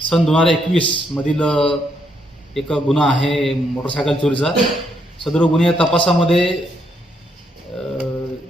सन दोन हजार एकवीस मधील एक गुन्हा आहे मोटरसायकल चोरीचा. सदर गुन्हे तपासामध्ये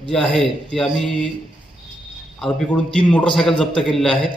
जे आहे ते आम्ही आरोपीकडून तीन मोटरसायकल जप्त केलेल्या आहेत.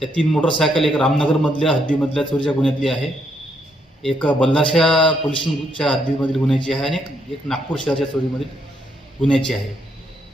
त्या तीन मोटरसायकल एक रामनगरमधल्या हद्दीमधल्या चोरीच्या गुन्ह्यातली आहे. एक बल्लारशा पोलीस स्टेशनच्या हद्दीमधील गुन्ह्याची आहे आणि एक- एक नागपूर शहराच्या चोरीमधील गुन्ह्याची आहे.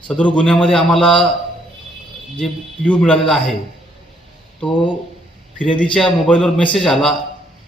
सदर गुन्ह्यामध्ये आम्हाला जे क्ल्यू मिळालेला आहे तो फिर्यादीच्या मोबाईलवर मेसेज आला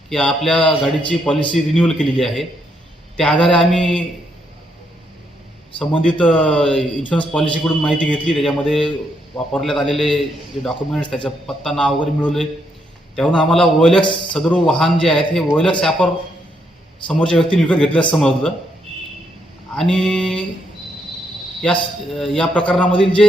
की आपल्या गाडीची पॉलिसी रिन्युअल केलेली आहे. त्या आधारे आम्ही संबंधित इन्शुरन्स पॉलिसीकडून माहिती घेतली. त्याच्यामध्ये वापरण्यात आलेले जे डॉक्युमेंट्स त्याचा पत्ता नाव वगैरे मिळवले. त्यावरून आम्हाला ओएलएक्स सदर वाहन जे आहेत हे ओएलएक्स ॲपवर समोरच्या व्यक्तीने विकत घेतल्यास समजलं. आणि या या प्रकरणामधील जे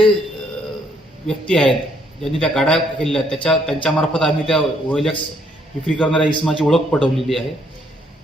व्यक्ती आहेत ज्यांनी त्या गाड्या केलेल्या आहेत त्याच्या त्यांच्यामार्फत आम्ही त्या ओएलएक्स विक्री करणाऱ्या इसमाची ओळख पटवलेली आहे.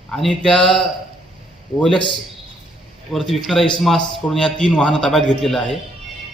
आणि त्या ओएलएक्स वरती विकणाऱ्या इसमाकडून या तीन वाहनं ताब्यात घेतलेलं आहे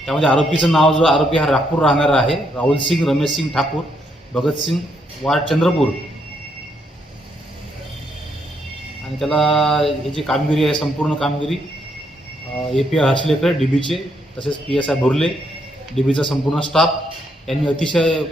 त्यामध्ये आरोपीचं नाव जो आरोपी हा नागपूर राहणारा आहे राहुल सिंग रमेश सिंग ठाकूर. भगतसिंग वार्ड चंद्रपूर. आणि त्याला हे जी कामगिरी आहे संपूर्ण कामगिरी A P I Harshalekar D बीचे तसेच P S I Bhorle D बीचा संपूर्ण स्टाफ यांनी अतिशय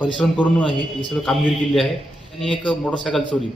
परिश्रम करून ही ही सगळं कामगिरी केली आहे. आणि एक मोटरसायकल चोरी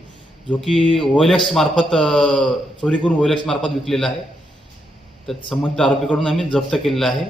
जो की ओएलएक्स मार्फत चोरी करून ओएलएक्स मार्फत विकलेला आहे. त्यात संबंधित आरोपीकडून आम्ही जप्त केलेला आहे.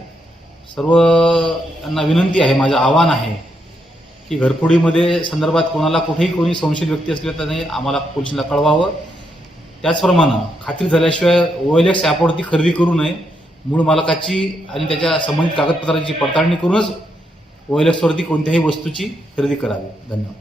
सर्व यांना विनंती आहे माझं आव्हान आहे की घरफोडीमध्ये संदर्भात कोणाला कुठेही कोणी संशयित व्यक्ती असल्या तर त्याने आम्हाला पोलिसांना कळवावं. त्याचप्रमाणे खात्री झाल्याशिवाय ओएलएक्स ॲपवरती खरेदी करू नये मूळ मालकाची आणि त्याच्या संबंधित कागदपत्रांची पडताळणी करूनच ओएलएक्सवरती कोणत्याही वस्तूची खरेदी करावी. धन्यवाद.